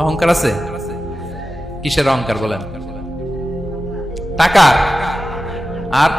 অহংকার আছে? কিসের অহংকার বলেন? টাকার? আর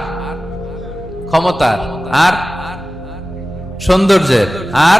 ক্ষমতার? আর সৌন্দর্যের? আর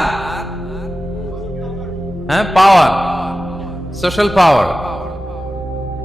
হ্যাঁ পাওয়ার সোশ্যাল পাওয়ার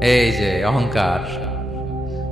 এই যে অহংকার।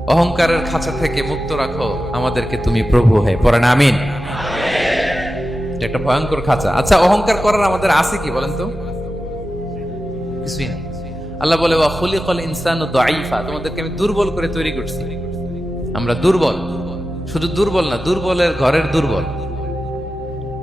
অহংকারের খাঁচা থেকে মুক্ত রাখো আমাদেরকে তুমি প্রভু হয়ে পড়েন আমিন। একটা ভয়ঙ্কর খাঁচা। আচ্ছা অহংকার করার আমাদের আছে কি বলেন তো? কিছুই না আল্লাহ বলে ইনসানু দাঈফা তোমাদেরকে আমি দুর্বল করে তৈরি করছি। আমরা দুর্বল। শুধু দুর্বল না, দুর্বলের ঘরের দুর্বল।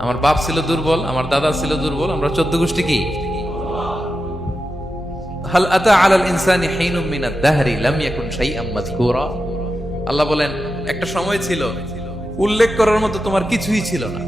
আমার বাপ ছিল দুর্বল, আমার দাদা ছিল দুর্বল, আমরা চোদ্দ গোষ্ঠী কি? হাল আতা আলাল ইনসানি মিনাদ দাহরি আল্লাহ বলেন, একটা সময় ছিল, উল্লেখ করার মতো তোমার কিছুই ছিল না।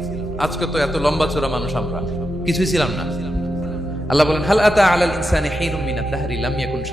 আজকে তো এত লম্বা চোরা মানুষ আমরা। কিছুই ছিলাম না। আল্লাহ বলেন, হাল আতা আলাল দাহরি, লাম ইয়াকুন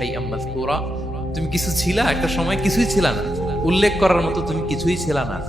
তুমি কিছু একটা সময় কিছুই না। উল্লেখ করার মতো তুমি কিছুই না।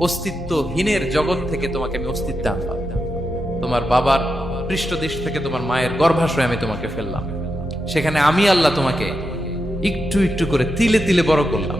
অস্তিত্বহীনের জগৎ থেকে তোমাকে আমি অস্তিত্ব আনলাম। তোমার বাবার পৃষ্ঠদেশ থেকে তোমার মায়ের গর্ভাশয়ে আমি তোমাকে ফেললাম। সেখানে আমি আল্লাহ তোমাকে একটু একটু করে তিলে তিলে বড় করলাম।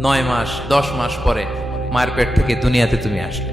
নয় মাস, দশ মাস পরে মায়ের পেট থেকে দুনিয়াতে তুমি আসলে।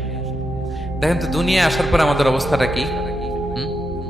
দেখেন তো, দুনিয়ায় আসার পর আমাদের অবস্থাটা কি?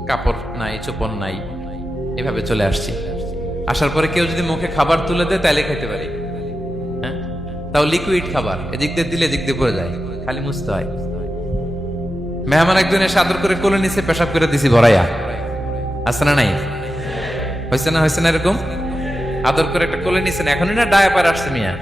কাপড় নাই, চোপন নাই, এভাবে চলে আসছি। আসার পরে কেউ যদি মুখে খাবার তুলে দেয়, তাইলে খাইতে পারি। হ্যাঁ? তাও লিকুইড খাবার, এদিক দিয়ে দিলে এদিক দিয়ে পড়ে যায়, খালি মুছতে হয়। মেহমান একজন এসে আদর করে কোলে নিচে পেশাব করে দিছি, ভরাইয়া। আছে না নাই? হয়েছে না হয়েছে না এরকম? আদর করে একটা কোলে নিছেন, এখনই না ডায়াপার আসছে মিয়া।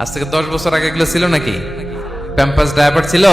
আজ থেকে দশ বছর আগে এগুলো ছিল নাকি? প্যাম্পাস ডায়াপার ছিল?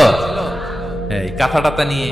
এই, কাঁথা টাতা নিয়ে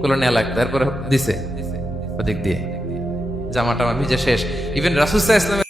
কোলে নেওয়া লাগতো তারপরে দিছে। ওদিক দিয়ে। জামাটা আমার ভিজে শেষ। ইভেন রাসুসাহ ইসলামের